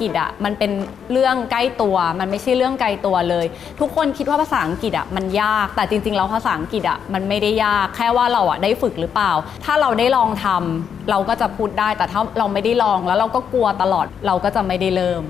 กฤษอะมันเป็นเรื่องใกล้ตัว มันไม่ใช่เรื่องไกลตัวเลย ทุกคนคิดว่าภาษาอังกฤษอะมันยาก แต่จริงๆแล้วภาษาอังกฤษอะมันไม่ได้ยาก แค่ว่าเราอะได้ฝึกหรือเปล่า ถ้าเราได้ลองทำเราก็จะพูดได้ แต่ถ้าเราไม่ได้ลองแล้วเราก็กลัวตลอด เราก็จะไม่ได้เริ่ม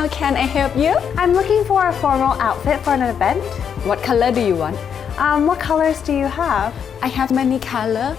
how can I help you I'm looking for a formal outfit for an event. What color do you want Um, what colors do you have? I have many color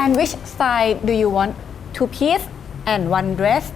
and which style do you want two piece and one dress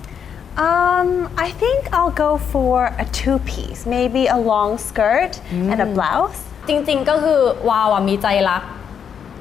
Um, I think I'll go for a two piece, maybe a long skirt and a blouse. จริงๆ ก็คือวาวอะมีใจรัก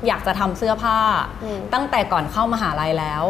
อยากจะทำเสื้อผ้าตั้งแต่ก่อนเข้ามหาลัยแล้ว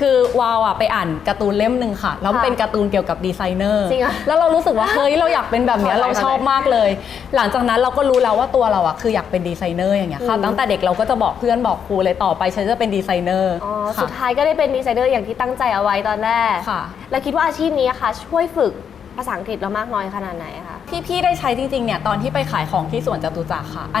คือวาวอะไปอ่านการ์ตูนเล่มหนึ่งค่ะแล้วมันค่ะเป็นการ์ตูนเกี่ยวกับดีไซเนอร์จริงอะแล้วเรารู้สึกว่า เฮ้ยเราอยากเป็นแบบเนี้ยขอเราหน่อยชอบขอหน่อยมากเลย หลังจากนั้นเราก็รู้แล้วว่าตัวเราอะคืออยากเป็นดีไซเนอร์อย่างเงี้ยค่ะตั้งแต่เด็กเราก็จะบอกเพื่อนบอกครูเลยต่อไปฉันจะเป็นดีไซเนอร์อ๋อค่ะสุดท้ายก็ได้เป็นดีไซเนอร์อย่างที่ตั้งใจเอาไว้ตอนแรกค่ะ แล้วคิดว่าอาชีพนี้อะค่ะ ช่วยฝึก ภาษาอังกฤษเรามากน้อยขนาดไหนคะที่พี่ได้ใช้จริงๆเนี่ยตอนที่ไปขายของที่สวนจตุจักรค่ะ อั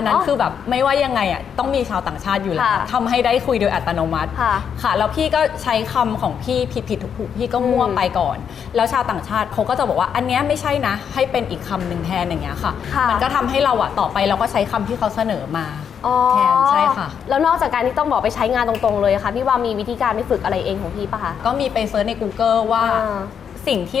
นนั้นอ๋อคือแบบไม่ว่ายังไงอะต้องมีชาวต่างชาติอยู่แล้วค่ะทำให้ได้คุยโดยอัตโนมัติ ค่ะค่ะแล้วพี่ก็ใช้คำของพี่ผิดผิดถูกถูกๆพี่ก็มั่วอืมไปก่อน แล้วชาวต่างชาติเขาก็จะบอกว่าอันเนี้ยไม่ใช่นะ ให้เป็นอีกคำหนึ่งแทนอย่างเงี้ยค่ะ ค่ะ มันก็ทำให้เราอะต่อไปเราก็ใช้คำที่เขาเสนอมา อ๋อแทนใช่ค่ะ แล้วนอกจากการที่ต้องบอกไปใช้งานตรงๆเลยอะค่ะพี่ว่ามีวิธีการไปฝึกอะไรเองของพี่ปะคะ ก็มีไปเซิร์ชใน Google ว่า อ่า สิ่งที่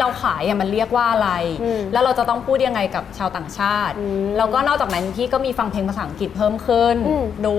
เราขายอะมันเรียกว่าอะไร อืมแล้วเราจะต้องพูดยังไงกับชาวต่างชาติ อืมแล้วก็นอกจากนั้นพี่ก็มีฟังเพลงภาษาอังกฤษเพิ่มขึ้น อืมดู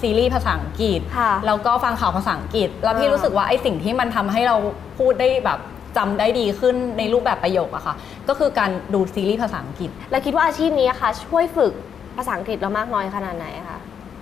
ซีรีส์ภาษาอังกฤษ ค่ะแล้วก็ฟังข่าวภาษาอังกฤษ แล้วพี่อ่ารู้ รู้สึกว่าไอ้สิ่งที่มันทำให้เราพูดได้แบบจำได้ดีขึ้นในรูปแบบประโยคอะค่ะ ก็คือการดูซีรีส์ภาษาอังกฤษ แล้วคิดว่าอาชีพนี้อะค่ะ ช่วยฝึกภาษาอังกฤษเรามากน้อยขนาดไหนคะ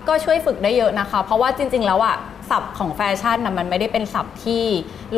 ก็ช่วยฝึกได้เยอะนะคะ เพราะว่าจริง ๆ แล้วอะศัพท์ของแฟชั่นนะมันไม่ได้เป็นศัพท์ที่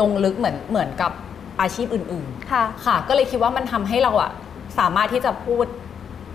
ลงลึกเหมือนเหมือนกับ อาชีพอื่นๆ ค่ะ ค่ะ ก็เลยคิดว่ามันทำให้เราอะสามารถที่จะพูด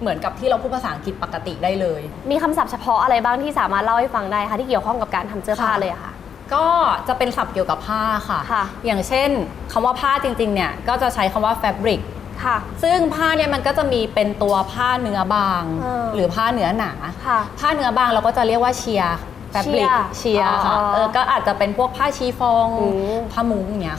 เหมือนกับที่เราพูดภาษาอังกฤษปกติได้เลย มีคำศัพท์เฉพาะอะไรบ้างที่สามารถเล่าให้ฟังได้คะที่เกี่ยวข้องกับการทำเสื้อผ้าค่ะ เลยอะค่ะ ก็จะเป็นศัพท์เกี่ยวกับผ้าค่ะ ค่ะ อย่างเช่นคำว่าผ้าจริงๆ เนี่ย ก็จะใช้คำว่า fabric ค่ะ ซึ่งผ้าเนี่ยมันก็จะมีเป็นตัวผ้าเนื้อบาง เออ หรือผ้าเนื้อหนา ค่ะ ผ้าเนื้อบางเราก็จะเรียกว่าเชียร์ แฟบริก sheer เชียร์ค่ะอ๋อเออก็อาจจะเป็นพวกผ้าชีฟองอืมผ้ามุ้งอย่างเงี้ย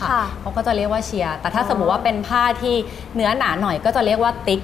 ค่ะค่ะเขาก็จะเรียกว่าเชียร์แต่ถ้าอ๋อสมมติว่าเป็นผ้าที่เนื้อหนาหน่อยก็จะเรียกว่าติ๊ก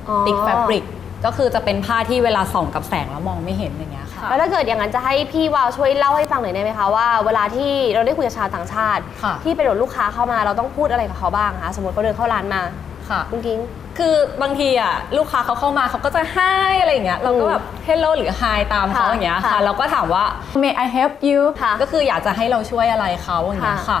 อ๋อติ๊กแฟบริกก็คือจะเป็นผ้าที่เวลาส่องกับแสงแล้วมองไม่เห็นอย่างเงี้ยค่ะแล้วถ้าเกิดอย่างนั้นจะให้พี่วาวช่วยเล่าให้ฟังหน่อยได้ไหมคะว่าเวลาที่เราได้คุยกับชาวต่างชาติค่ะที่เป็นลูกค้าเข้ามาเราต้องพูดอะไรกับเขาบ้างคะสมมติเขาเดินเข้าร้านมาค่ะคุณกิ้ง คือบางทีอะลูกค้าเขาเข้ามาเขาก็จะ hi อะไรอย่างเงี้ยเราก็แบบ hello หรือ hi ตามเขาค่ะอย่างเงี้ยค่ะค่ะเราก็ถามว่า may I help you ค่ะก็คืออยากจะให้เราช่วยอะไรเขาอย่างเงี้ยค่ะค่ะ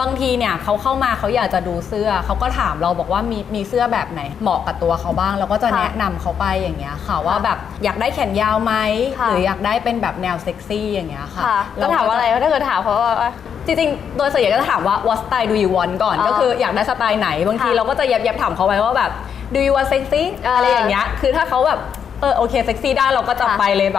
บางทีเนี่ยเขาเข้ามาเขาอยากจะดูเสื้อเขาก็ถามเราบอกว่ามีมีเสื้อแบบไหนเหมาะกับตัวเขาบ้าง เราก็จะค่ะแนะนำเขาไปอย่างเงี้ยค่ะว่าแบบอยากได้แขนยาวไหมค่ะ หรืออยากได้เป็นแบบแนวเซ็กซี่อย่างเงี้ยค่ะค่ะเแล้วถามว่าอะไรถ้าเกิดถามเขาว่า จริงๆ โดยส่วนใหญ่ก็จะถามว่า what style do you want ก่อน อ๋อก็คืออยากได้สไตล์ไหน บางทีค่ะเราก็จะแยบๆถามเขาไว้ว่าแบบ do you want sexy เออออะไรอย่างเงี้ยคือถ้าเขาแบบเออโอเคเซ็กซี่ได้เราก็จะค่ะไปเลยแบ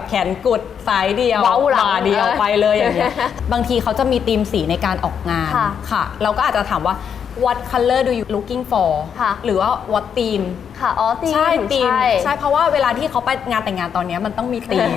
บแขนกุดสายเดียวเว้าหลังบาเดียวเออไปเลยอย่างเงี้ยบางทีเขาจะมีธีมสีในการออกงานค่ะ ค่ะ เราก็อาจจะถามว่า what color do you looking for ค่ะหรือว่า what theme ค่ะอ๋อตีมใช่ธีมใช่ ใช่เพราะว่าเวลาที่เขาไปงานแต่งงานตอนเนี้ยมันต้องมีธีม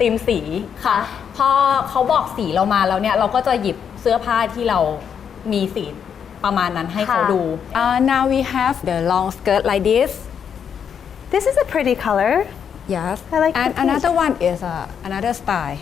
ธีมสีค่ะค่ะ พอเขาบอกสีเรามาแล้วเนี่ยเราก็จะหยิบเสื้อผ้าที่เรามีสี ประมาณนั้นให้เขาค่ะดู uh, now we have the long skirt like this This is a pretty color. yes I like the and pink. another one is uh, another style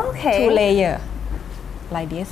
Okay. two layer like this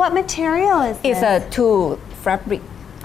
What material is it's this? a two fabric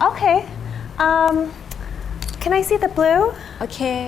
Okay. Um, can I see the blue? okay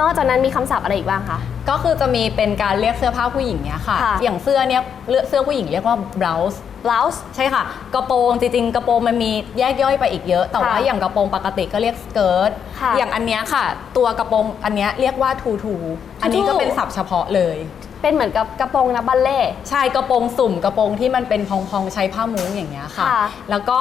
นอกจากนั้นมีคำศัพท์อะไรอีกบ้างคะ ก็คือจะมีเป็นการเรียกเสื้อผ้าผู้หญิงเนี่ยค่ะ ค่ะ อย่างเสื้อเนี่ยเลือกเสื้อผู้หญิงเรียกว่า blouse blouse ใช่ค่ะ กระโปรงจริงๆ กระโปรงมันมีแยกย่อยไปอีกเยอะ แต่ว่าค่ะอย่างกระโปรงปกติก็เรียกสเกิร์ต ค่ะอย่างอันเนี้ยค่ะ ตัวกระโปรงอันเนี้ยเรียกว่าทูทู อันนี้ก็เป็นศัพท์เฉพาะเลย เป็นเหมือนกับกระโปรงนักบัลเล่ต์ใช่กระโปรงสุ่มกระโปรงที่มันเป็นพองๆใช้ผ้ามุ้งอย่างเงี้ยค่ะ ค่ะ แล้วก็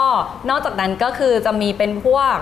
นอกจากนั้นก็คือจะมีเป็นพวก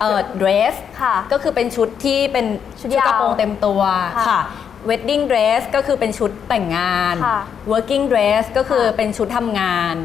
เอ่อ dress ค่ะ ก็คือเป็นชุดที่เป็นชุดยาวกระโปรงเต็มตัวค่ะ ค่ะ wedding dress ก็คือเป็นชุดแต่งงาน ค่ะ working dress ก็คือค่ะเป็นชุดทำงาน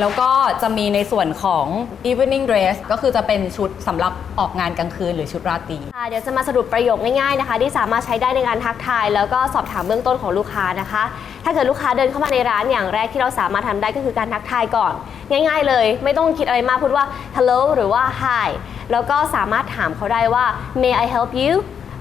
แล้วก็จะมีในส่วนของ evening dress ก็คือจะเป็นชุดสำหรับออกงานกลางคืนหรือชุดราตรี ค่ะเดี๋ยวจะมาสรุปประโยคง่ายๆนะคะ ที่สามารถใช้ได้ในการทักทาย แล้วก็สอบถามเบื้องต้นของลูกค้านะคะ ถ้าเกิดลูกค้าเดินเข้ามาในร้านอย่างแรกที่เราสามารถทำได้ก็คือการทักทายก่อน ง่าย ๆ เลย ไม่ต้องคิดอะไรมากพูดว่า hello หรือว่า hi แล้วก็สามารถถามเขาได้ว่า may I help you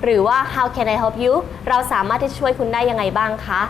หรือว่า how can I help you เราสามารถที่จะช่วยคุณได้ยังไงบ้างคะ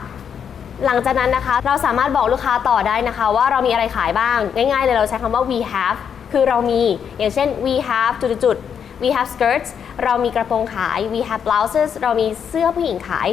หลังจากนั้นนะคะ เราสามารถบอกลูกค้าต่อได้นะคะ ว่าเรามีอะไรขายบ้าง ง่ายๆเลยเราใช้คำว่า we have คือเรามี อย่างเช่น we have จุดๆ we have skirts เรามีกระโปรงขาย we have blouses เรามีเสื้อผู้หญิงขาย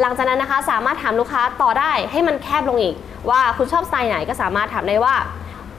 หลังจากนั้นนะคะสามารถถามลูกค้าต่อได้ให้มันแคบลงอีก ว่าคุณชอบสไตล์ไหนก็สามารถถามได้ว่า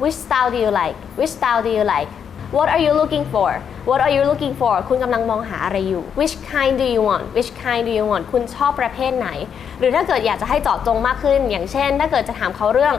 which style do you like which style do you like What are you looking for What are you looking for คุณกำลังมองหาอะไรอยู่ Which kind do you want Which kind do you want คุณชอบประเภทไหน หรือถ้าเกิดอยากจะให้เจาะจงมากขึ้น อย่างเช่น ถ้าเกิดจะถามเขาเรื่อง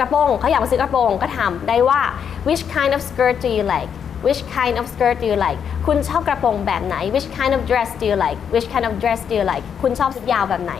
กระโปรงเขาอยากมาซื้อกระโปรงก็ถามได้ว่า Which kind of skirt do you like Which kind of skirt do you like คุณชอบกระโปรงแบบไหน Which kind of dress do you like Which kind of dress do you like คุณชอบชุดยาวแบบไหน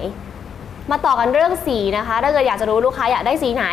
มาต่อกันเรื่องสีนะคะ ถ้าเกิดอยากจะรู้ลูกค้าอยากได้สีไหน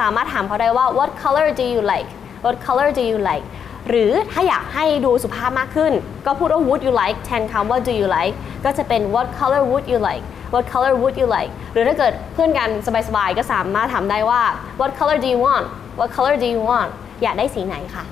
สามารถถามเขาได้ว่า what color do you like what color do you like หรือถ้าอยากให้ดูสุภาพมากขึ้น ก็พูดว่า would you like แทนคำว่า do you like ก็จะเป็น what color would you like what color would you like หรือถ้าเกิดเพื่อนกันสบายๆก็สามารถถามได้ว่า what color do you want what color do you want อยากได้สีไหนค่ะ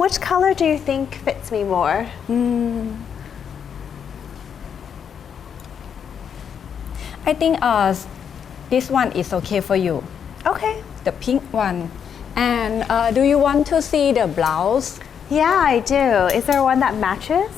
Which color do you think fits me more? I think uh, this one is okay for you Okay. the pink one and uh, do you want to see the blouse Yeah, I do. Is there one that matches?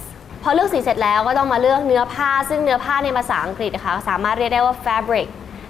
พอเลือกสีเสร็จแล้วก็ต้องมาเลือกเนื้อผ้า ซึ่งเนื้อผ้าในภาษาอังกฤษนะคะ สามารถเรียกได้ว่า fabric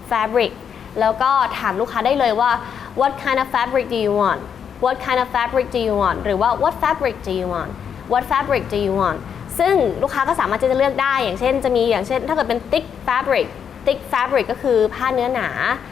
fabric แล้วก็ถามลูกค้าได้เลยว่า what kind of fabric do you want what kind of fabric do you want หรือว่า what fabric do you want what fabric do you want ซึ่งลูกค้าก็สามารถที่จะเลือกได้ อย่างเช่นจะมีอย่างเช่น ถ้าเกิดเป็น thick fabric thick fabric ก็คือผ้าเนื้อหนาเอ่อ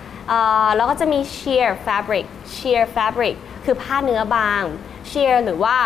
แล้วก็จะมี sheer fabric sheer fabric คือผ้าเนื้อบาง sheer หรือว่า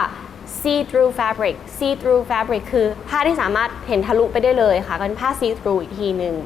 see through fabric see through fabric คือผ้าที่สามารถเห็นทะลุไปได้เลยค่ะก็เป็นผ้า see through อีกทีหนึ่ง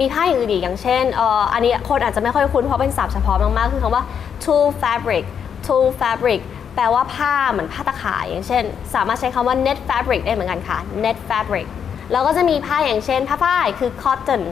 มีผ้าอย่างอื่นอีกอย่างเช่นอ,อันนี้คนอาจจะไม่ค่อยคุ้นเพราะเป็นศัพท์เฉพาะมากๆ คือคำว่า tool fabric tool fabric แปลว่าผ้าเหมือนผ้าตะข่าย อย่างเช่น สามารถใช้คำว่า net fabric ได้เหมือนกันค่ะ net fabric แล้วก็จะมีผ้าอย่างเช่น ผ้าฝ้ายคือ cotton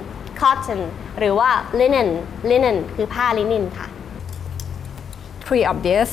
cotton หรือว่า linen linen คือผ้าลินินค่ะ three of this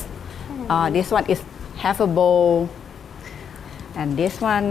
uh, this one is have a bow and this one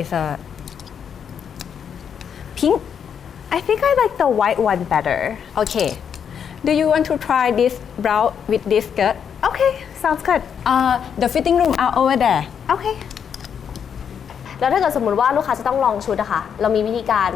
is a pink I think I like the white one better. okay do you want to try this blouse with this skirt Okay, sounds good. uh, the fitting room are over there Okay. แล้วถ้าเกิดสมมติว่าลูกค้าจะต้องลองชุดอะค่ะ เรามีวิธีการ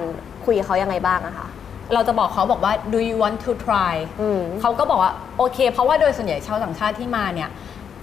คุยกับเขายังไงบ้างอะคะ เราจะบอกเขาบอกว่า do you want to try อืม เขาก็บอกว่าโอเค เพราะว่าโดยส่วนใหญ่ชาวต่างชาติที่มาเนี่ย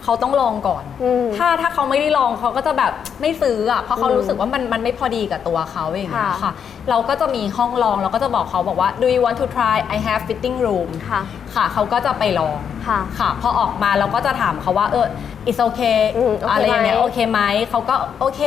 เขาต้องลองก่อน อืมถ้าถ้าเขาไม่ได้ลองเขาก็จะแบบไม่ซื้ออะเพราะเขารู้สึกว่ามันมันไม่พอดีกับตัวเขาอย่างเงี้ยค่ะ ค่ะ เราก็จะมีห้องลองเราก็จะบอกเขาบอกว่า do you want to try I have fitting room ค่ะ ค่ะเขาก็จะไปลอง ค่ะ ค่ะพอออกมาเราก็จะถามเขาว่าเออ it's okay อืมโอเคอะไรอย่างเงี้ยไหมโอเคไหมเขาก็โอเค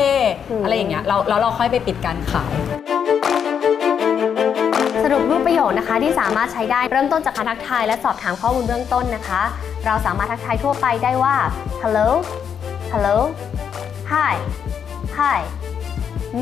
อืม อะไรอย่างเงี้ยเราแล้วเราค่อยไปปิดการขายส รุปรูปประโยคนะคะ ที่สามารถใช้ได้เริ่มต้นจากการทักทาย และสอบถามข้อมูลเบื้องต้นนะคะ เราสามารถทักทายทั่วไปได้ว่า hello hello hi hi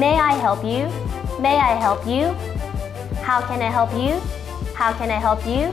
may I help you may I help you how can I help you how can I help you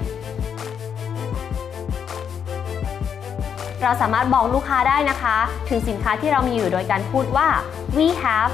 เราสามารถบอกลูกค้าได้นะคะ ถึงสินค้าที่เรามีอยู่โดยการพูดว่า we have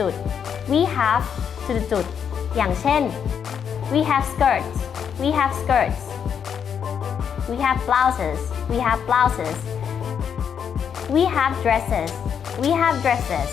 จุดๆ we have จุดๆ อย่างเช่น we have skirts we have skirts we have blouses we have blouses we have dresses we have dresses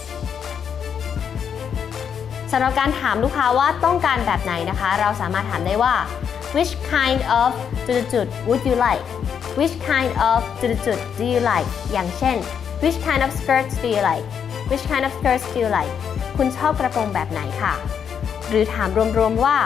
สำหรับการถามลูกค้าว่าต้องการแบบไหนนะคะ เราสามารถถามได้ว่า which kind of จุดๆ would you like which kind of จุดๆ do you like อย่างเช่น which kind of skirts do you like which kind of skirts do you like คุณชอบกระโปรงแบบไหนค่ะ หรือถามรวมๆว่า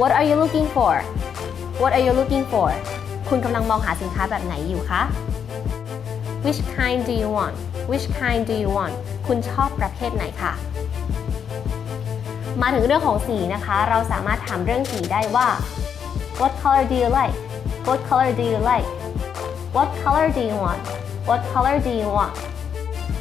what are you looking for what are you looking for คุณกำลังมองหาสินค้าแบบไหนอยู่คะ which kind do you want which kind do you want คุณชอบประเภทไหนคะ มาถึงเรื่องของสีนะคะ เราสามารถถามเรื่องสีได้ว่า what color do you like what color do you like What color do you want What color do you want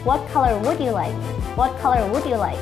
What color would you like What color would you like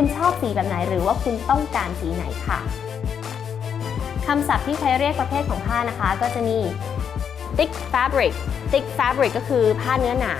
คุณชอบสีแบบไหนหรือว่าคุณต้องการสีไหนค่ะคำศัพท์ที่ใช้เรียกประเภทของผ้านะคะ ก็จะมี thick fabric thick fabric ก็คือผ้าเนื้อหนา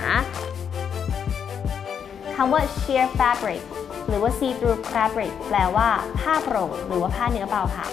คำว่า sheer fabric หรือว่า see through fabric แปลว่าผ้าโปร่งหรือว่าผ้าเนื้อเบาค่ะ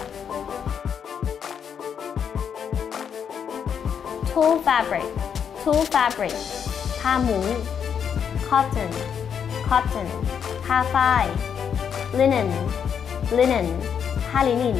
tulle fabric tulle fabric ผ้ามุ้ง cotton cotton ผ้าฝ้าย linen linen ผ้าลินิน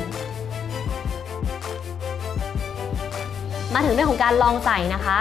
มาถึงเรื่องของการลองใส่นะคะ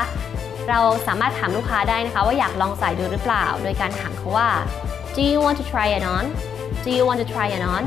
เราสามารถถามลูกค้าได้นะคะ ว่าอยากลองใส่ดูหรือเปล่า โดยการถามเขาว่า do you want to try it on do you want to try it on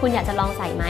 คุณอยากจะลองใส่ไหม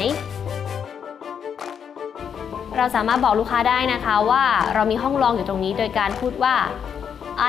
เราสามารถบอกลูกค้าได้นะคะว่าเรามีห้องลองอยู่ตรงนี้โดยการพูดว่า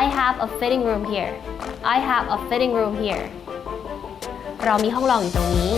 I have a fitting room here I have a fitting room here เรามีห้องรองอยู่ตรงนี้